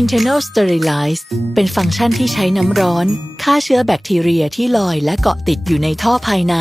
Internal Sterilize เป็นฟังก์ชันที่ใช้น้ำร้อนฆ่าเชื้อแบคทีเรียที่ลอยและเกาะติดอยู่ในท่อภายใน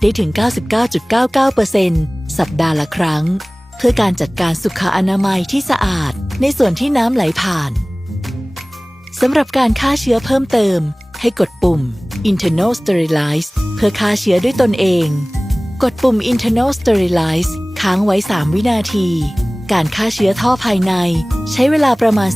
ได้ถึง 99.99%สัปดาห์ละครั้ง เพื่อการจัดการสุขอนามัยที่สะอาด ในส่วนที่น้ำไหลผ่านสำหรับการฆ่าเชื้อเพิ่มเติม ให้กดปุ่ม Internal Sterilize เพื่อฆ่าเชื้อด้วยตนเอง กดปุ่ม Internal Sterilize ค้างไว้ 3 วินาที การฆ่าเชื้อท่อภายใน ใช้เวลาประมาณ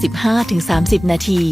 15-30 นาที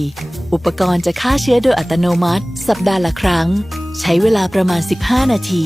อุปกรณ์จะฆ่าเชื้อโดยอัตโนมัติ สัปดาห์ละครั้ง ใช้เวลาประมาณ 15 นาที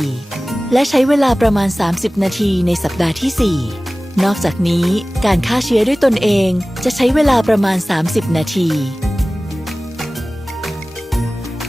และใช้เวลาประมาณ 30 นาทีในสัปดาห์ที่ 4 นอกจากนี้การฆ่าเชื้อด้วยตนเองจะใช้เวลาประมาณ 30 นาที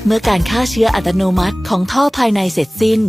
เมื่อการฆ่าเชื้ออัตโนมัติของท่อภายในเสร็จสิ้น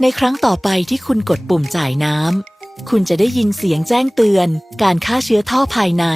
ในครั้งต่อไปที่คุณกดปุ่มจ่ายน้ำ คุณจะได้ยินเสียงแจ้งเตือนการฆ่าเชื้อท่อภายใน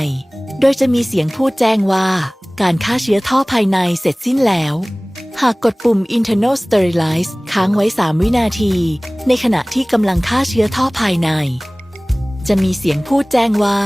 โดยจะมีเสียงพูดแจ้งว่า การฆ่าเชื้อท่อภายในเสร็จสิ้นแล้ว หากกดปุ่ม internal sterilize ค้างไว้ 3 วินาที ในขณะที่กำลังฆ่าเชื้อท่อภายใน จะมีเสียงพูดแจ้งว่า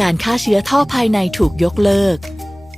การฆ่าเชื้อท่อภายในถูกยกเลิก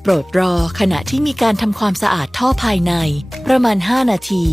โปรดรอขณะที่มีการทำความสะอาดท่อภายใน ประมาณ 5 นาที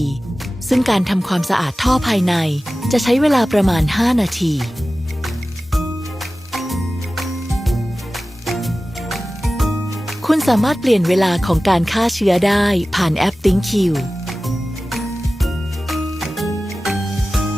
ซึ่งการทำความสะอาดท่อภายในจะใช้เวลาประมาณ 5 นาที คุณสามารถเปลี่ยนเวลาของการฆ่าเชื้อได้ผ่านแอป ThinkQ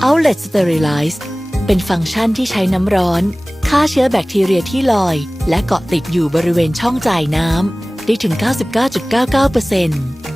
Outlet Sterilize เป็นฟังก์ชันที่ใช้น้ำร้อนฆ่าเชื้อแบคทีเรียที่ลอย และเกาะติดอยู่บริเวณช่องจ่ายน้ำได้ถึง 99.99%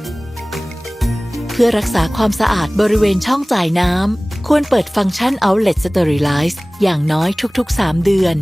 พื่อรักษาความสะอาดบริเวณช่องจ่ายน้ำ ควรเปิดฟังก์ชัน Outlet Sterilize อย่างน้อยทุกๆ 3 เดือน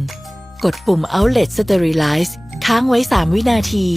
กดปุ่ม Outlet Sterilize ค้างไว้ 3 วินาที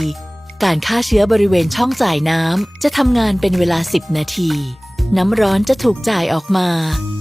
การฆ่าเชื้อบริเวณช่องจ่ายน้ำ จะทำงานเป็นเวลา 10 นาที น้ำร้อนจะถูกจ่ายออกมา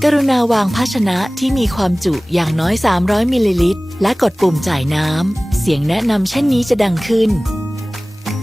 กรุณาวางภาชนะที่มีความจุอย่างน้อย 300มิลลิลิตร และกดปุ่มจ่ายน้ำ เสียงแนะนำเช่นนี้จะดังขึ้น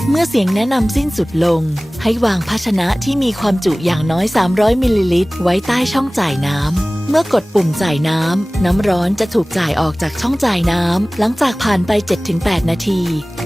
เมื่อเสียงแนะนำสิ้นสุดลง ให้วางภาชนะที่มีความจุอย่างน้อย 300 มิลลิลิตรไว้ใต้ช่องจ่ายน้ำ เมื่อกดปุ่มจ่ายน้ำ น้ำร้อนจะถูกจ่ายออกจากช่องจ่ายน้ำ หลังจากผ่านไป 7-8 นาที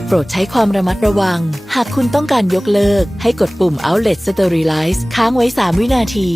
โปรดใช้ความระมัดระวัง หากคุณต้องการยกเลิก ให้กดปุ่ม Outlet Sterilize ค้างไว้ 3 วินาที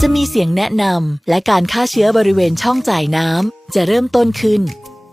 จะมีเสียงแนะนำและการฆ่าเชื้อบริเวณช่องจ่ายน้ำจะเริ่มต้นขึ้น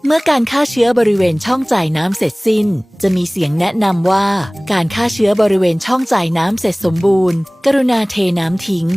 เมื่อการฆ่าเชื้อบริเวณช่องจ่ายน้ำเสร็จสิ้น จะมีเสียงแนะนำว่า การฆ่าเชื้อบริเวณช่องจ่ายน้ำเสร็จสมบูรณ์ กรุณาเทน้ำทิ้ง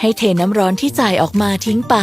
ให้เทน้ำร้อนที่จ่ายออกมาทิ้งไป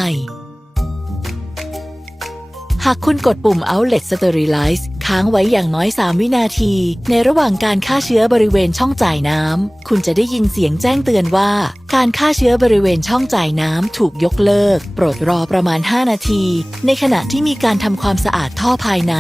หากคุณกดปุ่ม Outlet Sterilize ค้างไว้อย่างน้อย 3 วินาที ในระหว่างการฆ่าเชื้อบริเวณช่องจ่ายน้ำ คุณจะได้ยินเสียงแจ้งเตือนว่า การฆ่าเชื้อบริเวณช่องจ่ายน้ำถูกยกเลิก โปรดรอประมาณ 5 นาที ในขณะที่มีการทำความสะอาดท่อภายใน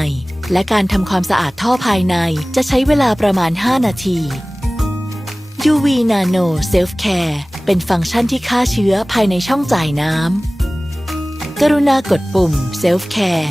และการทำความสะอาดท่อภายในจะใช้เวลาประมาณ 5 นาที UV Nano Self Care เป็นฟังก์ชันที่ฆ่าเชื้อภายในช่องจ่ายน้ำกรุณากดปุ่ม Self Care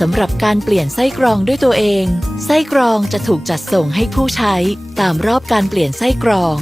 สำหรับการเปลี่ยนไส้กรองด้วยตัวเอง ไส้กรองจะถูกจัดส่งให้ผู้ใช้ตามรอบการเปลี่ยนไส้กรอง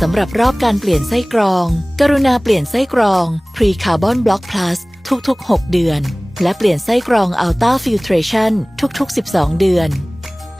สำหรับรอบการเปลี่ยนไส้กรอง กรุณาเปลี่ยนไส้กรอง Pre Carbon Block Plus ทุก ๆ 6 เดือน และเปลี่ยนไส้กรอง Ultra Filtration ทุก ๆ 12 เดือน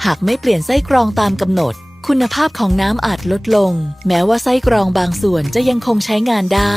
หากไม่เปลี่ยนไส้กรองตามกำหนด คุณภาพของน้ำอาจลดลง แม้ว่าไส้กรองบางส่วนจะยังคงใช้งานได้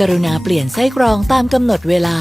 กรุณาเปลี่ยนไส้กรองตามกำหนดเวลา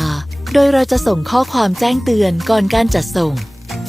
ดยเราจะส่งข้อความแจ้งเตือนก่อนการจัดส่ง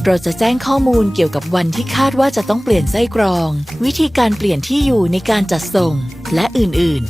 เราจะแจ้งข้อมูลเกี่ยวกับวันที่คาดว่าจะต้องเปลี่ยนไส้กรอง วิธีการเปลี่ยนที่อยู่ในการจัดส่ง และอื่น ๆ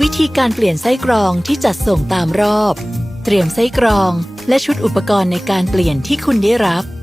วิธีการเปลี่ยนไส้กรองที่จัดส่งตามรอบ เตรียมไส้กรองและชุดอุปกรณ์ในการเปลี่ยนที่คุณได้รับ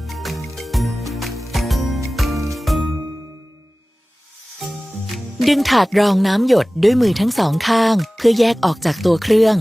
ดึงถาดรองน้ำหยดด้วยมือทั้งสองข้าง เพื่อแยกออกจากตัวเครื่อง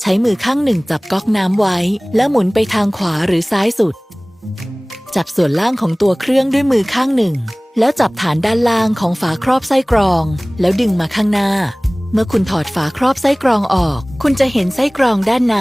ใช้มือข้างหนึ่งจับก๊อกน้ำไว้ แล้วหมุนไปทางขวาหรือซ้ายสุด จับส่วนล่างของตัวเครื่องด้วยมือข้างหนึ่ง แล้วจับฐานด้านล่างของฝาครอบไส้กรอง แล้วดึงมาข้างหน้า เมื่อคุณถอดฝาครอบไส้กรองออก คุณจะเห็นไส้กรองด้านใน